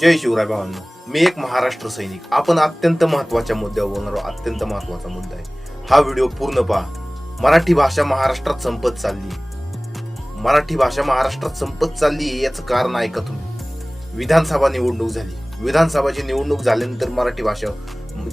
जय शिवराय भावांनो मी एक महाराष्ट्र सैनिक. आपण अत्यंत महत्त्वाच्या मुद्द्यावर बोलणार अत्यंत महत्त्वाचा मुद्दा आहे. हा व्हिडिओ पूर्ण पहा. मराठी भाषा महाराष्ट्रात संपत चालली मराठी भाषा महाराष्ट्रात संपत चालली याचं कारण ऐका तुम्ही? विधानसभा निवडणूक झाली. विधानसभाची निवडणूक झाल्यानंतर मराठी भाषा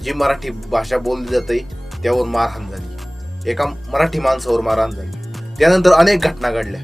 जी मराठी भाषा बोलली जाते त्यावर मारहाण झाली. एका मराठी माणसावर मारहाण झाली. त्यानंतर अनेक घटना घडल्या.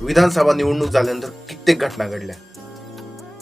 विधानसभा निवडणूक झाल्यानंतर कित्येक घटना घडल्या.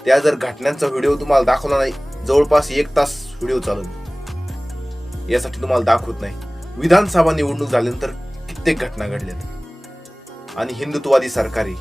त्या जर घटनांचा व्हिडिओ तुम्हाला दाखवला नाही जवळपास एक तास व्हिडिओ चालू यासाठी तुम्हाला दाखवत नाही. विधानसभा निवडणूक झाल्यानंतर कित्येक घटना घडल्यात. आणि हिंदुत्ववादी सरकारी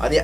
आणि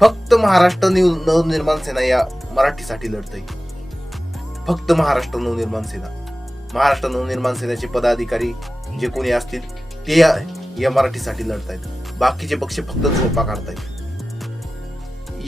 फक्त महाराष्ट्र नवनिर्माण सेना या मराठीसाठी लढतय. फक्त महाराष्ट्र नवनिर्माण सेना. महाराष्ट्र नवनिर्माण सेनेचे पदाधिकारी जे कोणी असतील ते या या मराठीसाठी लढतायत. बाकीचे पक्ष फक्त झोपा काढतायत.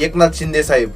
एकनाथ शिंदे साहेब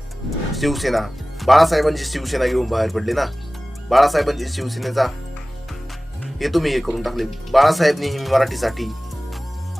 शिवसेना. बाळासाहेबांची शिवसेना घेऊन बाहेर पडले ना. बाळासाहेबांची शिवसेनेचा हे तुम्ही हे करून टाकले. बाळासाहेब नेहमी मराठीसाठी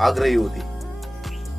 आग्रही होते.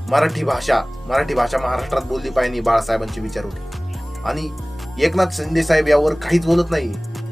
मराठी भाषा मराठी भाषा महाराष्ट्रात बोलली पाहिजे बाळासाहेबांचे विचार होते. आणि एकनाथ शिंदे साहेब यावर काहीच बोलत नाही.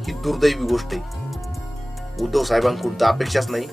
ही दुर्दैवी गोष्ट आहे. उद्धव साहेबांकडून तर अपेक्षाच नाही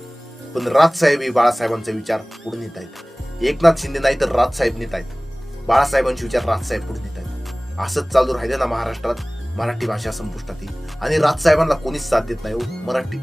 पण राजसाहेब हे बाळासाहेबांचे विचार पुढे नेत आहेत. एकनाथ शिंदे नाही तर राजसाहेब नेत आहेत. बाळासाहेबांचे विचार राजसाहेब पुढे नेत आहेत. असंच चालू राहिलं ना महाराष्ट्रात. मराठी भाषा संपुष्टात येईल. आणि राजसाहेबांना कोणीच साथ देत नाही हो, मराठी.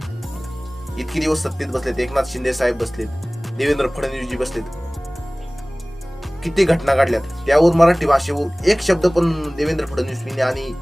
इतके दिवस सत्तेत बसलेत एकनाथ शिंदे साहेब बसलेत देवेंद्र फडणवीसजी बसलेत. किती घटना घडल्यात. त्यावर मराठी भाषेवर एक शब्द पण देवेंद्र फडणवीसनी आणि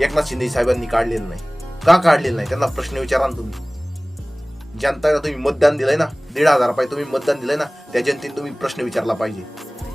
एकनाथ शिंदे साहेबांनी काढलेला नाही. का काढलेलं नाही? त्यांना प्रश्न विचारा ना तुम्ही. जनताला तुम्ही मतदान दिलंय ना दीड हजार रुपये तुम्ही मतदान दिलंय ना त्या जनतेने तुम्ही प्रश्न विचारला पाहिजे.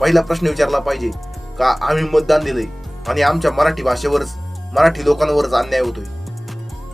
पहिला प्रश्न विचारला पाहिजे का आम्ही मतदान दिलंय आणि आमच्या मराठी भाषेवरच मराठी लोकांवरच अन्याय होतोय?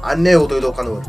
अन्याय होतोय लोकांवर.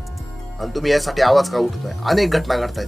आणि तुम्ही यासाठी आवाज का उठताय अनेक घटना घडतायत.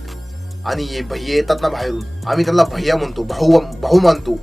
आणि ये भैये येतात ना बाहेरून आम्ही त्यांना भैया म्हणतो भाऊ भाऊ मानतो.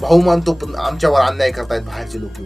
भाऊ मानतो पण आमच्यावर अन्याय करतायत बाहेरचे लोक.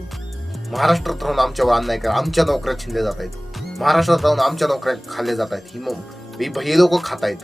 महाराष्ट्रात राहून आमच्यावर अन्याय करा आमच्या नोकऱ्या छिनल्या जात आहेत महाराष्ट्रात राहून आमच्या नोकऱ्या खाल्ल्या जात आहेत ही मग हे भैये लोक खात आहेत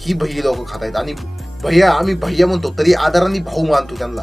ही- ही लोक खात आहेत. आणि भैया आम्ही भैया म्हणतो तरी आदराने भाऊ मानतो त्यांना.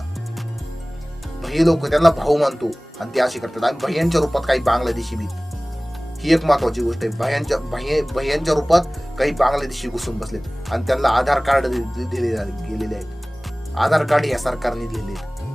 भैये लोक त्यांना भाऊ मानतो आणि ते असे करतात. आणि भैयांच्या रूपात काही बांगलादेशी बी. ही एक महत्वाची गोष्ट आहे. भैयांच्या भैया भैयांच्या रूपात काही बांगलादेशी घुसून बसलेत. आणि त्यांना आधार कार्ड दि- दिले गेलेले आहेत. आधार कार्ड या सरकारने दिलेले आहेत.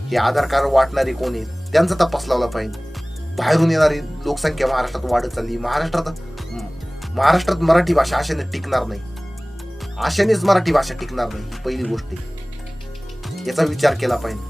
हे आधार कार्ड वाटणारे कोण आहेत? त्यांचा तपास लावला पाहिजे. बाहेरून येणारी लोकसंख्या महाराष्ट्रात वाढत चालली. महाराष्ट्रात महाराष्ट्रात मराठी भाषा आशेने टिकणार नाही. आशेनेच मराठी भाषा टिकणार नाही ही पहिली गोष्ट आहे. याचा विचार केला पाहिजे.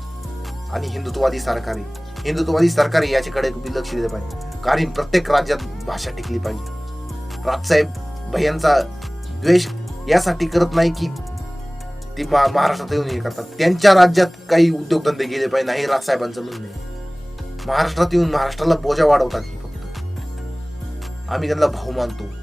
आणि हिंदुत्ववादी सरकार हिंदुत्ववादी सरकार याच्याकडे लक्ष दिलं पाहिजे. कारण प्रत्येक राज्यात भाषा टिकली पाहिजे. राजसाहेब भैयांचा द्वेष यासाठी करत नाही की ती मा- महाराष्ट्रात येऊन हे करतात. त्यांच्या राज्यात काही उद्योगधंदे गेले पाहिजे नाही राजसाहेबांचं म्हणणं आहे. महाराष्ट्रात येऊन महाराष्ट्राला बोजा वाढवतात ही फक्त. आम्ही त्यांना भाऊ मानतो.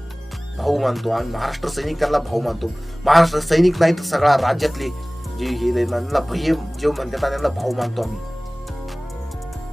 भाऊ मानतो. आम्ही महाराष्ट्र सैनिक त्यांना भाऊ मानतो. महाराष्ट्र सैनिक नाही तर सगळा राज्यातले जे हे त्यांना भय्य जे म्हणतात त्यांना भाऊ मानतो आम्ही.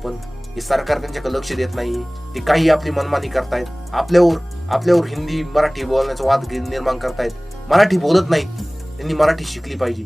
पण हे सरकार त्यांच्याकडे लक्ष देत नाही. ते काही आपली मनमानी करतायत. आपल्यावर आपल्यावर हिंदी मराठी बोलण्याचा वाद निर्माण करतायत. मराठी बोलत नाहीत. त्यांनी मराठी शिकली पाहिजे.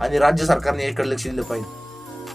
आणि राज्य सरकारने याकडे लक्ष दिलं पाहिजे.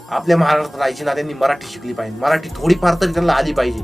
आपल्या महाराष्ट्रात राहायची ना त्यांनी मराठी शिकली पाहिजे. मराठी थोडीफार तरी त्यांना आली पाहिजे.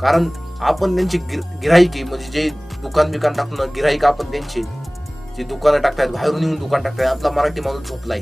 कारण आपण त्यांचे गिर- म्हणजे जे दुकान बिकान टाकणं गिराईक आपण त्यांचे जे दुकानं टाकतायत बाहेरून येऊन दुकान टाकतायत आपला मराठी माणूस झोपलाय.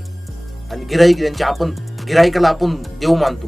आणि गिराईक त्यांचे. आपण गिराईकाला आपण देव मानतो.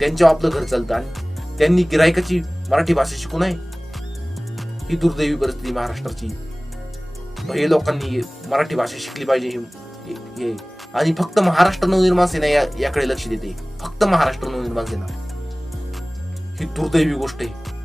त्यांच्यावर आपलं घर चालतं. आणि त्यांनी गिराईकाची मराठी भाषा शिकू नये. ही दुर्दैवी परिस्थिती महाराष्ट्राची. भैया लोकांनी मराठी भाषा शिकली पाहिजे हे- आणि फक्त महाराष्ट्र नवनिर्माण सेना याकडे लक्ष देते. फक्त महाराष्ट्र नवनिर्माण सेना. ही दुर्दैवी गोष्ट आहे.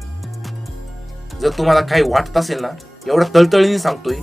जर तुम्हाला काही वाटत असेल ना एवढं तळतळीने सांगतोय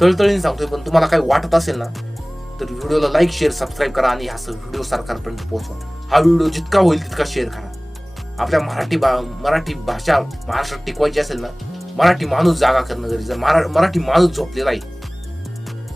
तळतळीने सांगतोय पण तुम्हाला काही वाटत असेल ना तर व्हिडिओला लाईक शेअर सबस्क्राईब करा आणि हा व्हिडिओ सरकारपर्यंत पोहोचवा. हा व्हिडिओ जितका होईल तितका शेअर करा. आपल्या मराठी भा मराठी भाषा महाराष्ट्रात टिकवायची असेल ना मराठी माणूस जागा करणं गरजेचं मरा- मराठी माणूस झोपलेला आहे.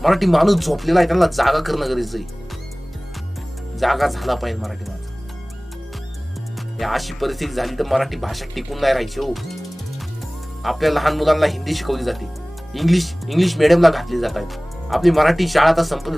मराठी माणूस झोपलेला आहे त्यांना जागा करणं गरजेचं आहे. जागा झाला पाहिजे मराठी माणूस. या अशी परिस्थिती झाली तर मराठी भाषा टिकून नाही राहायची हो. आपल्या लहान मुलांना हिंदी शिकवली जाते. इंग्लिश इंग्लिश मिडियमला घातली जात आहेत आपली मराठी शाळा आता संप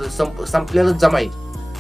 संप जमा जमाई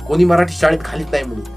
कोणी मराठी शाळेत घालीत नाही मुलं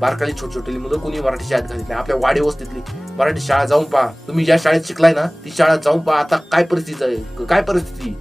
बारकाली छोट छोटी मुलं कोणी मराठी शाळेत घालीत नाही. आपल्या वाडी वस्तीतली मराठी शाळा जाऊन पहा. तुम्ही ज्या शाळेत शिकलाय ना ती शाळा जाऊन पहा. आता काय परिस्थिती आहे? काय परिस्थिती?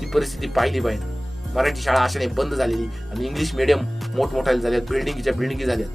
ती परिस्थिती पाहिली पाहिजे. मराठी शाळा अशाने बंद झालेली आणि इंग्लिश मिडियम मोठमोठ्या झाल्यात बिल्डिंगच्या बिल्डिंगी झाल्यात.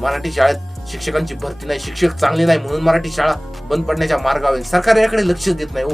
मराठी शाळेत शिक्षकांची भरती नाही शिक्षक चांगले नाही म्हणून मराठी शाळा बंद पडण्याच्या मार्गावर सरकार याकडे लक्ष देत नाही हो.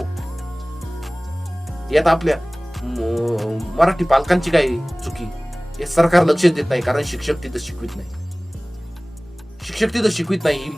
यात आपल्या मराठी पालकांची काय चुकी. हे सरकार लक्ष देत नाही कारण शिक्षक तिथं शिकवित नाही. शिक्षक तिथं शिकवित नाही ही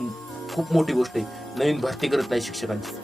खूप मोठी गोष्ट आहे. नवीन भरती करत नाही शिक्षकांची.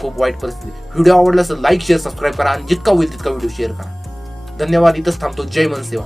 खूप वाईट परिस्थिती व्हिडिओ आवडला असेल लाईक शेअर सबस्क्राईब करा. आणि जितका होईल तितका व्हिडिओ शेअर करा. धन्यवाद. इथंच थांबतो. जय मनसे